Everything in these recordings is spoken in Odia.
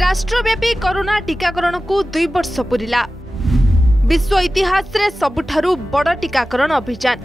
ରାଷ୍ଟ୍ରବ୍ୟାପୀ କରୋନା ଟିକାକରଣକୁ ଦୁଇ ବର୍ଷ ପୂରିଲା ବିଶ୍ୱ ଇତିହାସରେ ସବୁଠାରୁ ବଡ଼ ଟିକାକରଣ ଅଭିଯାନ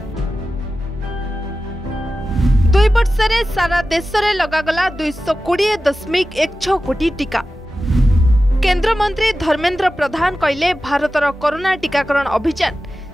ଦୁଇ ବର୍ଷରେ ସାରା ଦେଶରେ ଲଗାଗଲା ଦୁଇଶହ କୋଡ଼ିଏ ଦଶମିକ ଏକ ଛଅ କୋଟି ଟିକା କେନ୍ଦ୍ରମନ୍ତ୍ରୀ ଧର୍ମେନ୍ଦ୍ର ପ୍ରଧାନ କହିଲେ ଭାରତର କରୋନା ଟିକାକରଣ ଅଭିଯାନ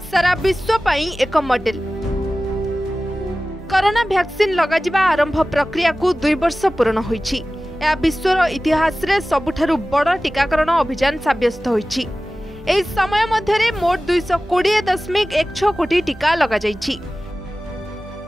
ସାରା ବିଶ୍ୱ ପାଇଁ ଏକ ମଡେଲ କରୋନା ଭ୍ୟାକ୍ସିନ୍ ଲଗାଯିବା ଆରମ୍ଭ ପ୍ରକ୍ରିୟାକୁ ଦୁଇ ବର୍ଷ ପୂରଣ ହୋଇଛି ଏହା ବିଶ୍ୱର ଇତିହାସରେ ସବୁଠାରୁ ବଡ଼ ଟିକାକରଣ ଅଭିଯାନ ସାବ୍ୟସ୍ତ ହୋଇଛି। ଏହି ସମୟ ମଧ୍ୟରେ ମୋଟ ଦୁଇଶହ କୋଡ଼ିଏ ଦଶମିକ ଏକ ଛଅ କୋଟି ଟିକା ଲଗାଯାଇଛି।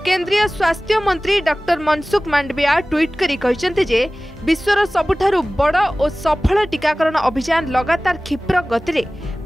କେନ୍ଦ୍ରୀୟ ସ୍ୱାସ୍ଥ୍ୟ ମନ୍ତ୍ରୀ ଡକ୍ଟର ମନସୁଖ ମାଣ୍ଡବିୟା ଟ୍ୱିଟ୍ କରି କହିଛନ୍ତି ଯେ ବିଶ୍ୱର ସବୁଠାରୁ ବଡ଼ ଓ ସଫଳ ଟିକାକରଣ ଅଭିଯାନ ଲଗାତାର କ୍ଷିପ୍ର ଗତିରେ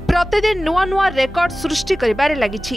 ପ୍ରତିଦିନ ନୂଆ ନୂଆ ରେକର୍ଡ ସୃଷ୍ଟି କରିବାରେ ଲାଗିଛି।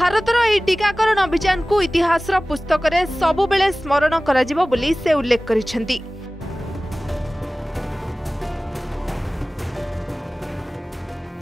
ଭାରତର ଏହି ଟିକାକରଣ ଅଭିଯାନକୁ ଇତିହାସର ପୁସ୍ତକରେ ସବୁବେଳେ ସ୍ମରଣ କରାଯିବ ବୋଲି ସେ ଉଲ୍ଲେଖ କରିଛନ୍ତି।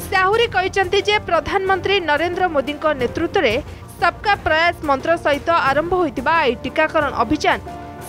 ସେ ଆହୁରି କହିଛନ୍ତି ଯେ ପ୍ରଧାନମନ୍ତ୍ରୀ ନରେନ୍ଦ୍ର ମୋଦିଙ୍କ ନେତୃତ୍ୱରେ ସବକା ପ୍ରୟାସ ମନ୍ତ୍ର ସହିତ ଆରମ୍ଭ ହୋଇଥିବା ଏହି ଟିକାକରଣ ଅଭିଯାନ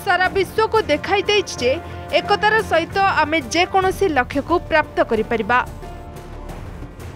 ସାରା ବିଶ୍ୱକୁ ଦେଖାଇ ଦେଇଛି ଯେ ଏକତାର ସହିତ ଆମେ ଯେକୌଣସି ଲକ୍ଷ୍ୟକୁ ପ୍ରାପ୍ତ କରିପାରିବା।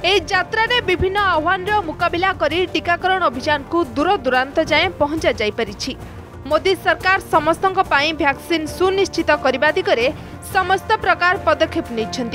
এই যাত্রায় বিভিন্ন আহ্বানর মোকাবিলা করে টিকাকরণ অভিযানকু দূরদূরান্ত যায় পৌঁছা যাইপারিছি মোদি সরকার সমস্তঙ্ক পাই ভ্যাকসিন সুনিশ্চিত করা দিগরে সমস্ত প্রকার পদক্ষেপ নিয়েছেন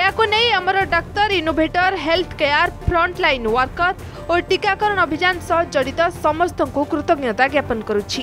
এখন আমার doctor innovator health care frontline worker ও টিকাকরণ অভিযান সহ জড়িত সমস্ত কৃতজ্ঞতা জ্ঞাপন করছি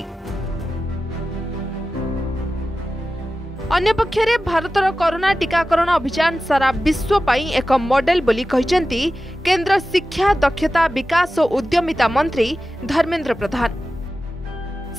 ଅନ୍ୟପକ୍ଷରେ ଭାରତର କରୋନା ଟିକାକରଣ ଅଭିଯାନ ସାରା ବିଶ୍ୱ ପାଇଁ ଏକ ମଡେଲ ବୋଲି କହିଛନ୍ତି କେନ୍ଦ୍ର ଶିକ୍ଷା ଦକ୍ଷତା ବିକାଶ ଓ ଉଦ୍ୟମିତା ମନ୍ତ୍ରୀ ଧର୍ମେନ୍ଦ୍ର ପ୍ରଧାନ।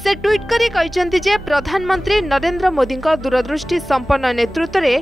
ସେ ଟ୍ୱିଟ୍ କରି କହିଛନ୍ତି ଯେ ପ୍ରଧାନମନ୍ତ୍ରୀ ନରେନ୍ଦ୍ର ମୋଦିଙ୍କ ଦୂରଦୃଷ୍ଟି ସମ୍ପନ୍ନ ନେତୃତ୍ୱରେ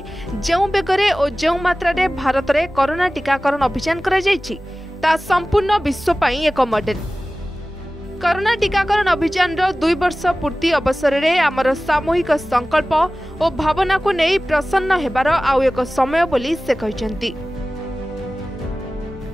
ଯେଉଁ ବେଗରେ ଓ ଯେଉଁ ମାତ୍ରାରେ ଭାରତରେ କରୋନା ଟିକାକରଣ ଅଭିଯାନ କରାଯାଇଛି ତାହା ସମ୍ପୂର୍ଣ୍ଣ ବିଶ୍ୱ ପାଇଁ ଏକ ମଡେଲ। କରୋନା ଟିକାକରଣ ଅଭିଯାନର ଦୁଇ ବର୍ଷ ପୂର୍ତ୍ତି ଅବସରରେ ଆମର ସାମୂହିକ ସଂକଳ୍ପ ଓ ଭାବନାକୁ ନେଇ ପ୍ରସନ୍ନ ହେବାର ଆଉ ଏକ ସମୟ ବୋଲି ସେ କହିଛନ୍ତି।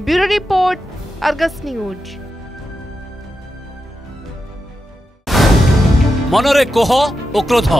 Bureau report Argus news. ମନରେ କୋହ ଓ କ୍ରୋଧ।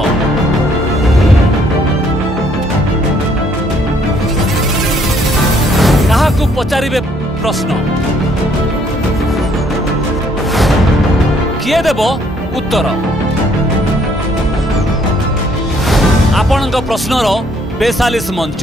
କାହାକୁ ପଚାରିବେ ପ୍ରଶ୍ନ? କିଏ ଦେବ ଉତ୍ତର ଆପଣଙ୍କ ପ୍ରଶ୍ନର ବେସାଲିସ ମଞ୍ଚ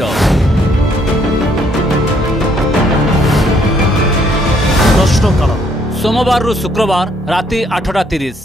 ପ୍ରଶ୍ନକାଳ ସୋମବାରରୁ ଶୁକ୍ରବାର ରାତି ଆଠଟା ତିରିଶ